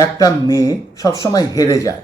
একটা মেয়ে সবসময় হেরে যায়।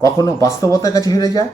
কখনো বাস্তবতার কাছে হেরে যায়,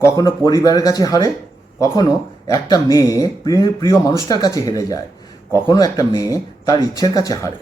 কখনো পরিবারের কাছে হারে, কখনো একটা মেয়ে প্রিয়- মানুষটার কাছে হেরে যায়, কখনো একটা মেয়ে তার ইচ্ছের কাছে হারে।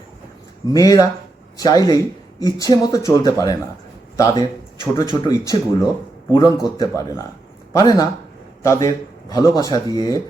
মেয়েরা চাইলেই ইচ্ছে মতো চলতে পারে না, তাদের ছোট ছোট ইচ্ছেগুলো পূরণ করতে পারে না। পারে না তাদের ভালোবাসা দিয়ে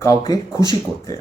কাউকে খুশি করতে।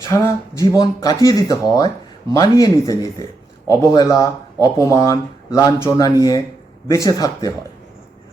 সারা জীবন কাটিয়ে দিতে হয়, মানিয়ে নিতে নিতে। অবহেলা, অপমান, লাঞ্ছনা নিয়ে বেঁচে থাকতে হয়।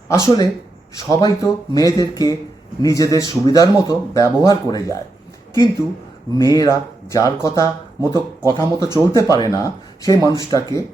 আসলে সবাই তো মেয়েদেরকে নিজেদের সুবিধার মতো ব্যবহার করে যায়। কিন্তু মেয়েরা যার কথা মতো কথা মতো চলতে পারে না সেই মানুষটাকে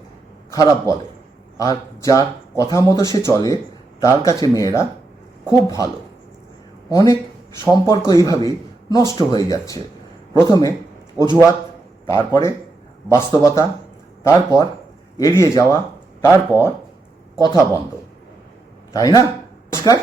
খারাপ বলে। আর যার কথা মতো সে চলে, তার কাছে মেয়েরা খুব ভালো। অনেক সম্পর্ক এইভাবেই নষ্ট হয়ে যাচ্ছে। প্রথমে অজুহাত, তারপরে বাস্তবতা তারপর এড়িয়ে যাওয়া, তারপর কথা বন্ধ। তাই না? নমস্কার।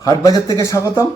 হাটবাজার থেকে স্বাগতম।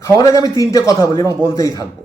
খাওয়ার আগে আমি তিনটে কথা বলি এবং বলতেই থাকব।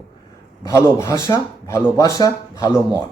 ভালো ভাষা ভালোবাসা ভালো মন।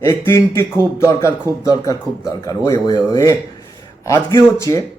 এই তিনটি খুব দরকার খুব দরকার খুব দরকার। ওয়ে ওয়ে ওয়ে। আজকে হচ্ছে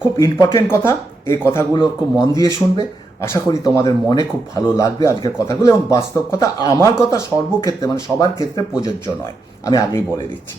খুব ইম্পর্টেন্ট কথা। এই কথাগুলো খুব মন দিয়ে শুনবে। আশা করি তোমাদের মনে খুব ভালো লাগবে আজকের কথাগুলো এবং বাস্তব কথা আমার কথা সর্বক্ষেত্রে মানে সবার ক্ষেত্রে প্রযোজ্য নয়। আমি আগেই বলে দিচ্ছি।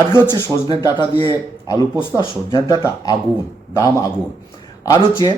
আজকে হচ্ছে সজনের ডাটা দিয়ে আলু পোস্ত আর সজনের ডাটা আগুন, দাম আগুন। আর হচ্ছে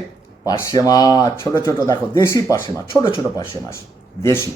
পার্শে মাছ ছোটো ছোটো, দেখো, দেশি পার্শে মাছ ছোটো ছোটো পার্শে মাছ দেশি।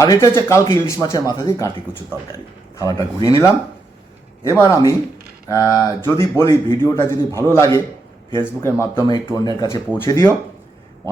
আর এটা হচ্ছে কালকে ইলিশ মাছের মাথা দিয়ে কাঁটি কুচু তরকারি। খাবারটা ঘুরিয়ে নিলাম। এবার আমি যদি বলি ভিডিওটা যদি ভালো লাগে ফেসবুকের মাধ্যমে একটু অন্যের কাছে পৌঁছে দিও,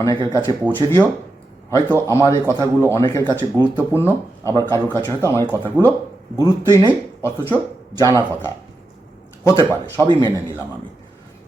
অনেকের কাছে পৌঁছে দিও। হয়তো আমার এই কথাগুলো অনেকের কাছে গুরুত্বপূর্ণ, আবার কারোর কাছে হয়তো আমার এই কথাগুলো গুরুত্বই নেই, অথচ জানা কথা। হতে পারে, সবই মেনে নিলাম আমি।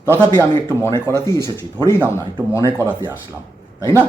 তথাপি আমি একটু মনে করাতেই এসেছি, ধরেই নাও না, একটু মনে করাতে আসলাম, তাই না?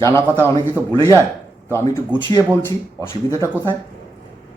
জানা কথা অনেকে তো ভুলে যায়, তো আমি একটু গুছিয়ে বলছি, অসুবিধাটা কোথায়?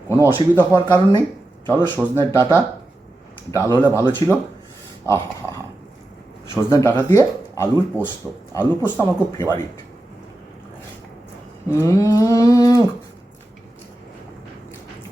কোনো অসুবিধা হওয়ার কারণ নেই, চলো সজনের ডাটা, ডাল হলে ভালো ছিল। আহা হা হা, সজনের ডাটা দিয়ে আলুর পোস্ত আলু পোস্ত আমার খুব ফেভারিট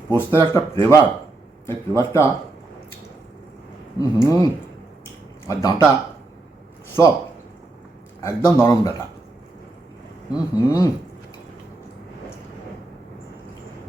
পোস্তের একটা ফ্লেভার এই ফ্লেভারটা হুম আর ডাঁটা সব, একদম নরম ডাঁটা। হুম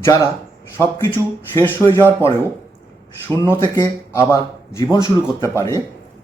যারা সব কিছু শেষ হয়ে যাওয়ার পরেও শূন্য থেকে আবার জীবন শুরু করতে পারে,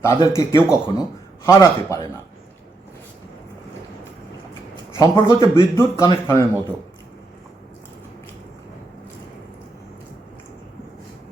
তাদেরকে কেউ কখনো হারাতে পারে না। সম্পর্ক হচ্ছে বিদ্যুৎ কানেকশনের মতো।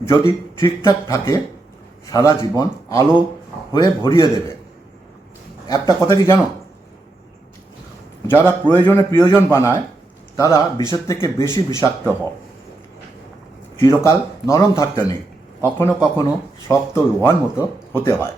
যদি ঠিকঠাক থাকে, সারা জীবন আলো হয়ে ভরিয়ে দেবে। একটা কথা কি জানো? যারা প্রয়োজনে প্রিয়জন বানায়, তারা বিষের থেকে বেশি বিষাক্ত হয়। চিরকাল নরম থাকতে নেই। কখনো কখনো শক্ত লোহার মতো হতে হয়।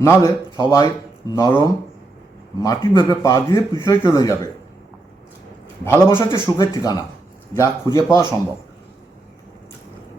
নাহলে সবাই নরম মাটি ভেবে পা দিয়ে পিছিয়ে চলে যাবে। ভালোবাসা হচ্ছে সুখের ঠিকানা, যা খুঁজে পাওয়া সম্ভব।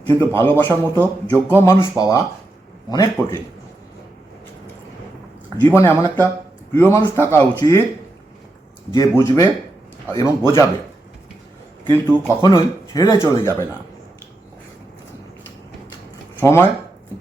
কিন্তু ভালোবাসার মতো যোগ্য মানুষ পাওয়া অনেক কঠিন। জীবনে এমন একটা প্রিয় মানুষ থাকা উচিত, যে বুঝবে এবং বোঝাবে, কিন্তু কখনোই ছেড়ে চলে যাবে না। সময়,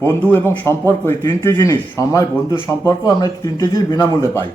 বন্ধু এবং সম্পর্ক এই তিনটে জিনিস, সময়, বন্ধু, সম্পর্ক আমরা তিনটে জিনিস বিনামূল্যে পাই।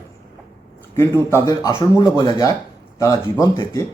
কিন্তু তাদের আসল মূল্য বোঝা যায়, তারা জীবন থেকে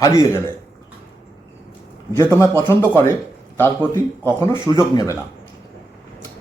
হারিয়ে গেলে। যে তোমায় পছন্দ করে, তার প্রতি কখনো সুযোগ নেবে না।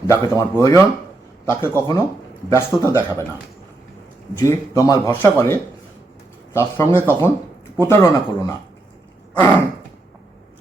যাকে তোমার প্রয়োজন, তাকে কখনো ব্যস্ততা দেখাবে না। যে তোমার ভরসা করে, তার সঙ্গে তখন প্রতারণা করো না।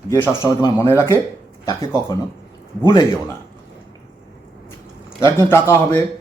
যে সবসময় তোমার মনে রাখে, তাকে কখনো ভুলে যেও না। একদিন টাকা হবে,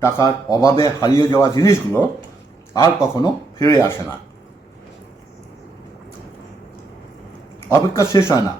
টাকার অভাবে হারিয়ে যাওয়া জিনিসগুলো আর কখনো ফিরে আসে না। অপেক্ষা শেষ হয় না।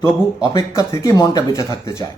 তবু অপেক্ষা থেকে মনটা বেঁচে থাকতে চায়।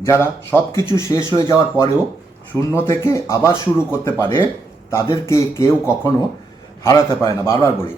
যারা সব কিছু শেষ হয়ে যাওয়ার পরেও শূন্য থেকে আবার শুরু করতে পারে, তাদেরকে কেউ কখনো হারাতে পারে না। বারবার বলি।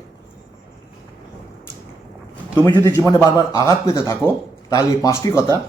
তুমি যদি জীবনে বারবার আঘাত পেতে থাকো, তাহলে এই পাঁচটি কথা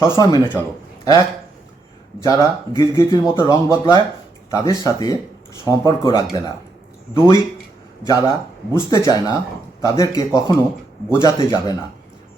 সবসময় মেনে চলো। এক, যারা গিরগিটির মতো রং বদলায়, তাদের সাথে সম্পর্ক রাখবে না। দুই, যারা বুঝতে চায় না, তাদেরকে কখনো বোঝাতে যাবে না।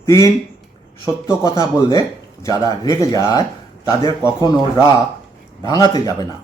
তিন, সত্য কথা বললে যারা রেগে যায়, তাদের কখনো রাগ ভাঙাতে যাবে না।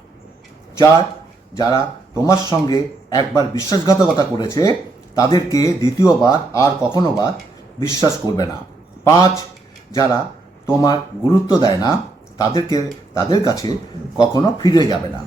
চার, যারা তোমার সঙ্গে একবার বিশ্বাসঘাতকতা করেছে, তাদেরকে দ্বিতীয়বার আর কখনো বার বিশ্বাস করবে না। পাঁচ, যারা তোমার গুরুত্ব দেয় না, তাদেরকে, তাদের কাছে কখনো ফিরে যাবে না।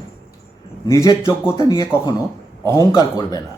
নিজের যোগ্যতা নিয়ে কখনো অহংকার করবে না।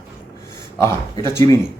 আহ, এটা চিমিনি।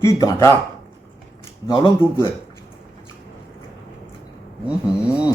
কি ডাঁটা? নরম তুলতুলে। হুম।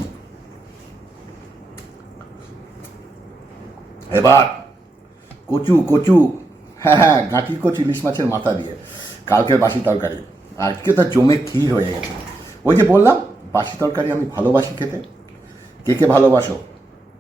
এবার, কচু কচু। হ্যাঁ হ্যাঁ গাঁটির কচু, ইলিশ মাছের মাথা দিয়ে। কালকের বাসি তরকারি। আজকে তো জমে ক্ষীর হয়ে গেছে। ওই যে বললাম বাসি তরকারি আমি ভালোবাসি খেতে। কে কে ভালোবাসো?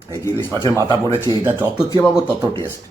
এই যে ইলিশ মাছের মাথা পড়েছে, এটা যত চেবাবো তত টেস্ট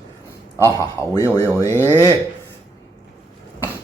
আহা, হা, ওয়ে ওয়ে ওয়ে।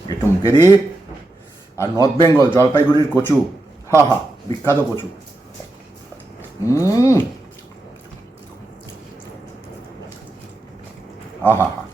একটু মুখে দি। আর নর্থ বেঙ্গল জলপাইগুড়ির কচু। হা হা, বিখ্যাত কচু। হুম আহা, হা।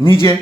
নিজের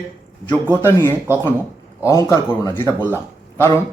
যোগ্যতা নিয়ে কখনো অহংকার করো না, যেটা বললাম। কারণ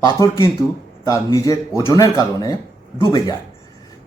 পাথর কিন্তু তার নিজের ওজনের কারণে ডুবে যায়।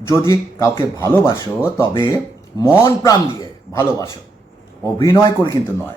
যদি কাউকে ভালোবাসো, তবে মন প্রাণ দিয়ে ভালোবাসো। অভিনয় করে কিন্তু নয়।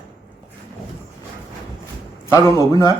কারণ অভিনয়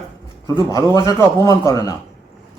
শুধু ভালোবাসাকে অপমান করে না,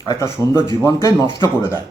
একটা সুন্দর জীবনকে নষ্ট করে দেয়।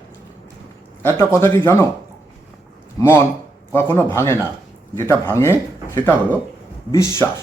একটা কথা কি জানো? মন কখনো ভাঙে না। যেটা ভাঙে সেটা হলো বিশ্বাস।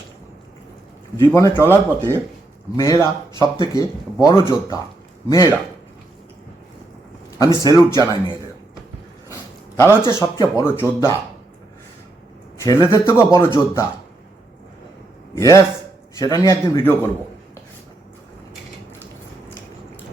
জীবনে চলার পথে মেয়েরা সব থেকে বড় যোদ্ধা, মেয়েরা। আমি সেলুট জানাই মেয়েদের। তারা হচ্ছে সবচেয়ে বড় যোদ্ধা। ছেলেদের থেকেও বড় যোদ্ধা। ইয়েস সেটা নিয়ে একদিন ভিডিও করব।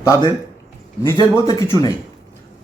তাদের নিজের বলতে কিছু নেই।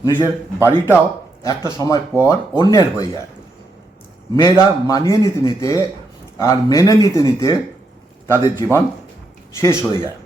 নিজের বাড়িটাও একটা সময় পর অন্যের হয়ে যায়। মেয়েরা মানিয়ে নিতে নিতে আর মেনে নিতে নিতে তাদের জীবন শেষ হয়ে যায়।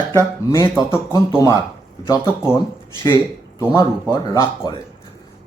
একটা মেয়ে ততক্ষণ তোমার, যতক্ষণ সে তোমার উপর রাগ করে,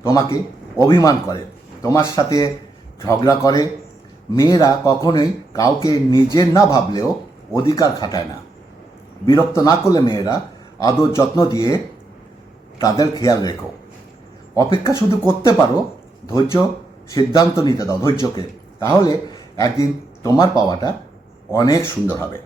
তোমাকে অভিমান করে, তোমার সাথে ঝগড়া করে, মেয়েরা কখনোই কাউকে নিজের না ভাবলেও অধিকার খাটায় না। বিরক্ত না করলে মেয়েরা আদর যত্ন দিয়ে তাদের খেয়াল রেখো। অপেক্ষা শুধু করতে পারো, ধৈর্য সিদ্ধান্ত নিতে দাও ধৈর্যকে, তাহলে একদিন তোমার পাওয়াটা অনেক সুন্দর হবে।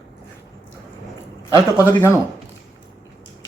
আরেকটা কথা কি জানো?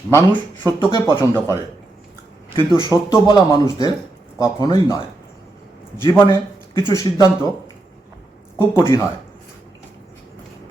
মানুষ সত্যকে পছন্দ করে, কিন্তু সত্য বলা মানুষদের কখনোই নয়। জীবনে কিছু সিদ্ধান্ত খুব কঠিন হয়,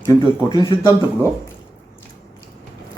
কিন্তু এই কঠিন সিদ্ধান্তগুলো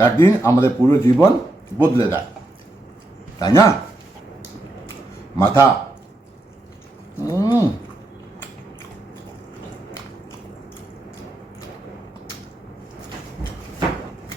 একদিন আমাদের পুরো জীবন বদলে দেয়। তাই না? মাথা। উম।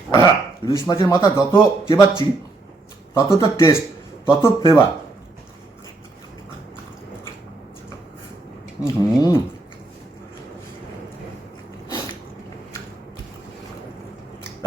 ইলিশ মাছের মাথা যত চেবাচ্ছি, ততটা টেস্ট তত ফ্লেভার হুম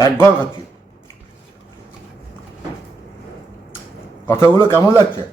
এক ঘর খাচ্ছি। কথাগুলো কেমন লাগছে?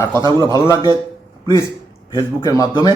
আর কথাগুলো ভালো লাগলে প্লিজ ফেসবুকের মাধ্যমে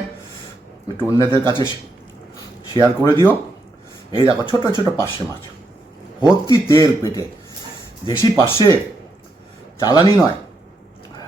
একটু অন্যদের কাছে শেয়ার করে দিও। এই দেখো, ছোট ছোট পার্শে মাছ। ভর্তি তেল পেটে। দেশি পার্শে চালানি নয়,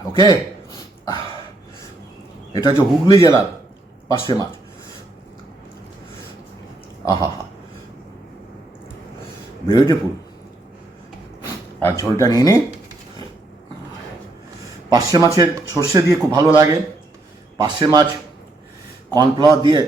ওকে? এটা হচ্ছে হুগলি জেলার পার্শে মাছ। আহা হা বিউটিফুল আর ঝোলটা নিয়ে নিই পার্শে মাছের সর্ষে দিয়ে খুব ভালো লাগে। পার্শে মাছ কর্নফ্লাওয়ার দিয়ে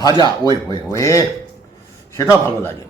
ভাজা। ওয়ে ওয়ে ওয়ে। সেটাও ভালো লাগে।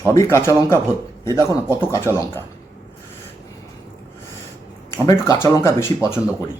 সবই কাঁচা লঙ্কা ভোট এই দেখো না, কত কাঁচা লঙ্কা। আমরা একটু কাঁচা লঙ্কা বেশি পছন্দ করি।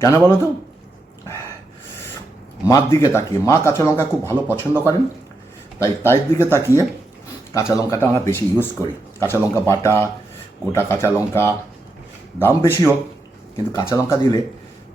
কেন বলো তো? মার দিকে তাকিয়ে। মা কাঁচা লঙ্কা খুব ভালো পছন্দ করেন, তাই তাই দিকে তাকিয়ে কাঁচা লঙ্কাটা আমরা বেশি ইউজ করি। কাঁচা লঙ্কা বাটা, গোটা কাঁচা লঙ্কা। দাম বেশি হোক, কিন্তু কাঁচা লঙ্কা দিলে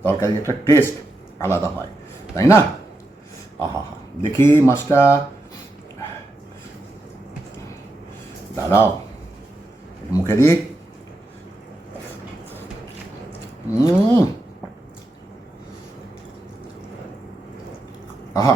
তরকারির একটা টেস্ট আলাদা হয়। তাই না? আহা হা দেখি মাছটা দাঁড়াও। মুখে দিই। আহা।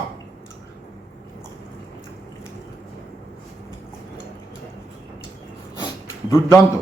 দুর্দান্ত।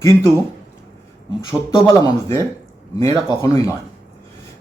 কিন্তু সত্য বলা মানুষদের মেয়েরা কখনোই নয়।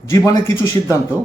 জীবনে কিছু সিদ্ধান্ত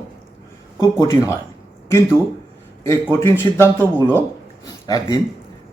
খুব কঠিন হয়। কিন্তু এই কঠিন সিদ্ধান্তগুলো একদিন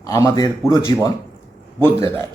আমাদের পুরো জীবন বদলে দেয়।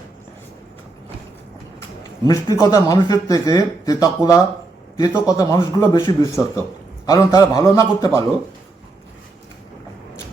মিষ্টি কথা মানুষের থেকে তেতাকুলা তেতো কথা মানুষগুলো বেশি বিশ্বস্ত। কারণ তারা ভালো না করতে পারল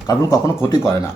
কারণ কখনো ক্ষতি করে না।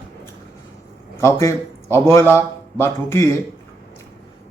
কাউকে অবহেলা বা ঠকিয়ে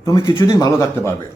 তুমি কিছুদিন ভালো থাকতে পারবে।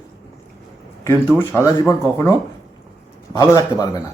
কিন্তু সারা জীবন কখনো ভালো থাকতে পারবে না।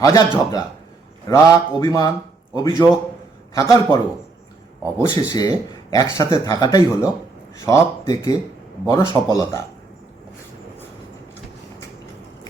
হাজার ঝগড়া, রাগ, অভিমান, অভিযোগ থাকার পরও অবশেষে একসাথে থাকাটাই হলো সব থেকে বড় সফলতা।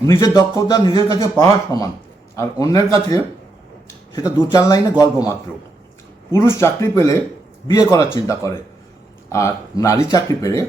নিজের দক্ষতা নিজের কাছে পাওয়ার সমান, আর অন্যের কাছে সেটা দু চার লাইনে গল্প মাত্র। পুরুষ চাকরি পেলে বিয়ে করার চিন্তা করে, আর নারী চাকরি পেলে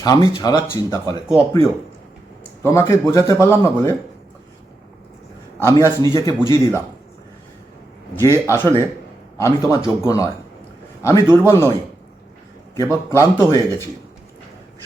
স্বামী ছাড়ার চিন্তা করে। খুব অপ্রিয় তোমাকে বোঝাতে পারলাম না বলে আমি আজ নিজেকে বুঝিয়ে দিলাম যে আসলে আমি তোমার যোগ্য নয়। আমি দুর্বল নই। কেবল ক্লান্ত হয়ে গেছি।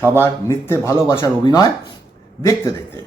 সবার মিথ্যে ভালোবাসার অভিনয় দেখতে দেখতে।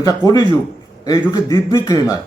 এটা কলি যুগ। এই যুগে দিব্যি কেউ নয়।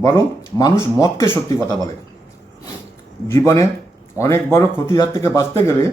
বরং মানুষ মতকে সত্যি কথা বলে। জীবনে অনেক বড় ক্ষতির হাত থেকে বাঁচতে গেলে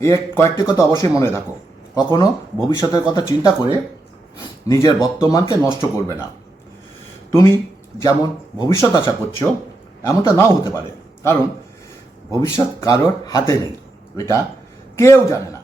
এই কয়েকটি কথা অবশ্যই মনে থাকো কখনো ভবিষ্যতের কথা চিন্তা করে নিজের বর্তমানকে নষ্ট করবে না। তুমি যেমন ভবিষ্যৎ আশা করছ, এমনটা নাও হতে পারে। কারণ ভবিষ্যৎ কারোর হাতে নেই, এটা কেউ জানে না।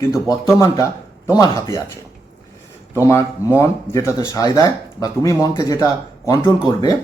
কিন্তু বর্তমানটা তোমার হাতে আছে। তোমার মন যেটাতে সায় দেয় বা তুমি মনকে যেটা কন্ট্রোল করবে,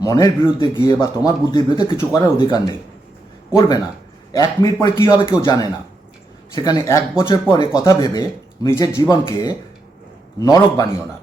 মনের বিরুদ্ধে গিয়ে বা তোমার বুদ্ধির বিরুদ্ধে কিছু করার অধিকার নেই। করবে না। এক মিনিট পরে কী হবে কেউ জানে না। সেখানে এক বছর পরে কথা ভেবে নিজের জীবনকে নরক বানিও না।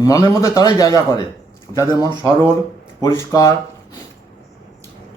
মনের মধ্যে তারাই জায়গা করে। যাদের মন সরল, পরিষ্কার,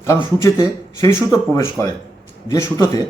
কারণ সূচেতে সেই সুতো প্রবেশ করে। যে সুতোতে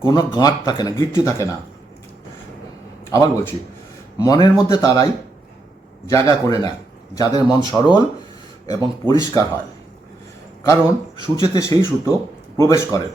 কোনো গাঁট থাকে না, গিট্টি থাকে না। আবার বলছি, মনের মধ্যে তারাই জায়গা করে নেয়, যাদের মন সরল এবং পরিষ্কার হয়। কারণ সূচেতে সেই সুতো প্রবেশ করে।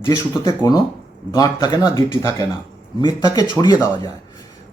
যে সুতোতে কোনো গাঁট থাকে না, গিট্টি থাকে না মিথ্যাকে ছড়িয়ে দেওয়া যায়।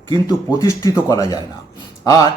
কিন্তু প্রতিষ্ঠিত করা যায় না। আর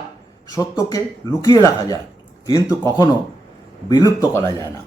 সত্যকে লুকিয়ে রাখা যায়, কিন্তু কখনো বিলুপ্ত করা যায় না।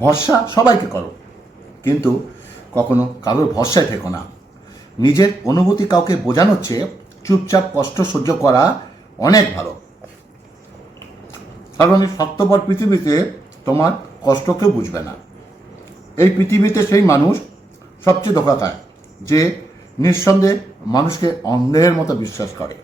ভরসা সবাইকে করো, কিন্তু কখনো কারোর ভরসায় থেকো না। নিজের অনুভূতি কাউকে বোঝানোর চেয়ে চুপচাপ কষ্ট সহ্য করা অনেক ভালো। কারণ এই স্বার্থপর পৃথিবীতে তোমার কষ্ট কেউ বুঝবে না। এই পৃথিবীতে সেই মানুষ সবচেয়ে ধোকা খায় যে নিঃসন্দেহে মানুষকে অন্ধের মতো বিশ্বাস করে।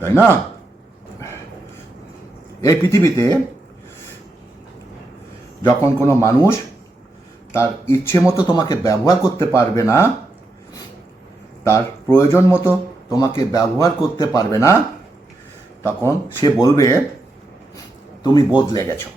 তাই না? এই পৃথিবীতে যখন কোনো মানুষ তার ইচ্ছে মতো তোমাকে ব্যবহার করতে পারবে না, তার প্রয়োজন মতো তোমাকে ব্যবহার করতে পারবে না, তখন সে বলবে, তুমি বদলে গেছো।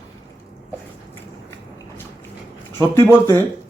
সত্যি বলতে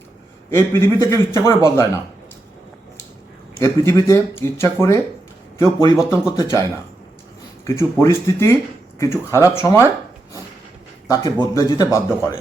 এই পৃথিবীতে কেউ ইচ্ছা করে বদলায় না। এই পৃথিবীতে ইচ্ছা করে কেউ পরিবর্তন করতে চায় না। কিছু পরিস্থিতি, কিছু খারাপ সময় তাকে বদলে যেতে বাধ্য করে।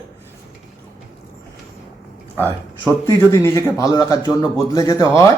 আর সত্যি যদি নিজেকে ভালো রাখার জন্য বদলে যেতে হয়,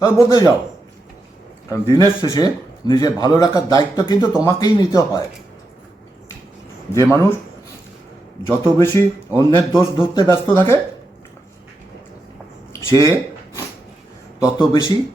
তাহলে বদলে যাও। কারণ দিনের শেষে নিজের ভালো রাখার দায়িত্ব কিন্তু তোমাকেই নিতে হয়। যে মানুষ যত বেশি অন্যের দোষ ধরতে ব্যস্ত থাকে সে তত বেশি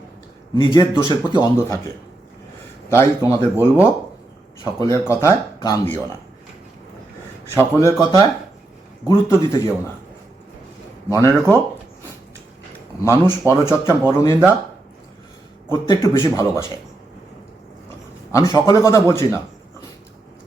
নিজের দোষের প্রতি অন্ধ থাকে। তাই তোমাদের বলব, সকলের কথায় কান দিও না। সকলের কথায় গুরুত্ব দিতে যেও না। মনে রেখো, মানুষ পরচর্চা, পরনিন্দা করতে একটু বেশি ভালোবাসে। আমি সকলের কথা বলছি না।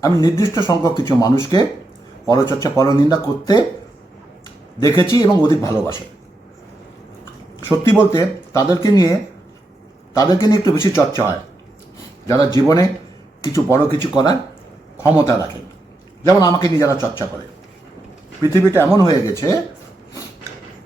আমি নির্দিষ্ট সংখ্যক কিছু মানুষকে পরচর্চা, পরনিন্দা করতে দেখেছি এবং অধিক ভালোবাসে। সত্যি বলতে তাদেরকে নিয়ে তাদেরকে নিয়ে একটু বেশি চর্চা হয়। যারা জীবনে কিছু বড় কিছু করার ক্ষমতা রাখে। যেমন আমাকে নিয়ে যারা চর্চা করে। পৃথিবীটা এমন হয়ে গেছে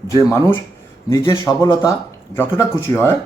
যে মানুষ নিজের সবলতা যতটা খুশি হয়,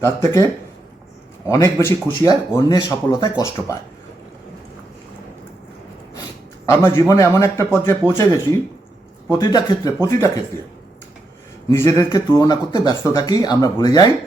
তার থেকে অনেক বেশি খুশি হয় অন্যের সফলতায় কষ্ট পায়। আমরা জীবনে এমন একটা পর্যায়ে পৌঁছে গেছি, প্রতিটা ক্ষেত্রে প্রতিটা ক্ষেত্রে। নিজেদেরকে তুলনা করতে ব্যস্ত থাকি, আমরা ভুলে যাই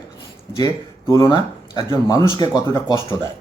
যে তুলনা একজন মানুষকে কতটা কষ্ট দেয়।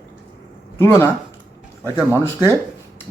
তুলনা একজন মানুষকে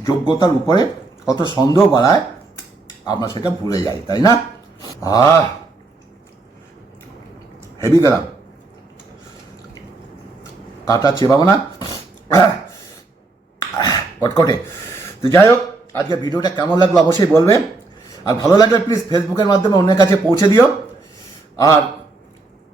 যোগ্যতার উপরে কত সন্দেহ বাড়ায়, আমরা সেটা ভুলে যাই, তাই না? আহ হেভি গেলাম। কাটা চেবাবো না। কটকটে। তো যাই হোক, আজকে ভিডিওটা কেমন লাগল অবশ্যই বলবে আর ভালো লাগলে প্লিজ ফেসবুকের মাধ্যমে অন্যের কাছে পৌঁছে দিও। আর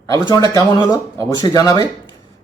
আলোচনাটা কেমন হলো অবশ্যই জানাবে,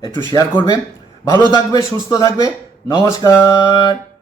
একটু শেয়ার করবে। ভালো থাকবে, সুস্থ থাকবে, নমস্কার।